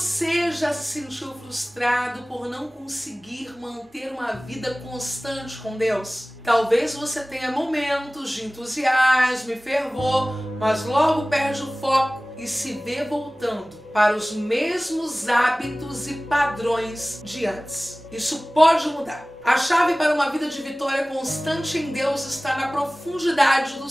você já se sentiu frustrado por não conseguir manter uma vida constante com Deus? Talvez você tenha momentos de entusiasmo e fervor, mas logo perde o foco e se vê voltando para os mesmos hábitos e padrões de antes. Isso pode mudar. A chave para uma vida de vitória constante em Deus está na profundidade do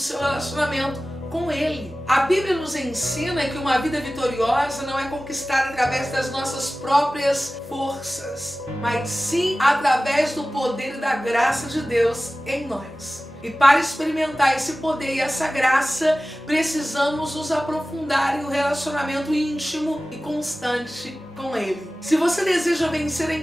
seu relacionamento com Ele. A Bíblia nos ensina que uma vida vitoriosa não é conquistada através das nossas próprias forças, mas sim através do poder e da graça de Deus em nós. E para experimentar esse poder e essa graça, precisamos nos aprofundar em um relacionamento íntimo e constante com Ele. Se você deseja vencer em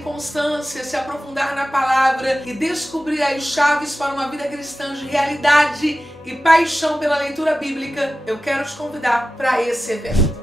constância, se aprofundar na palavra e descobrir as chaves para uma vida cristã de realidade e paixão pela leitura bíblica, eu quero te convidar para esse evento.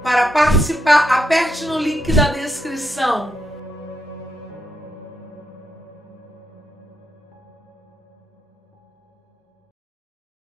Para participar, aperte no link da descrição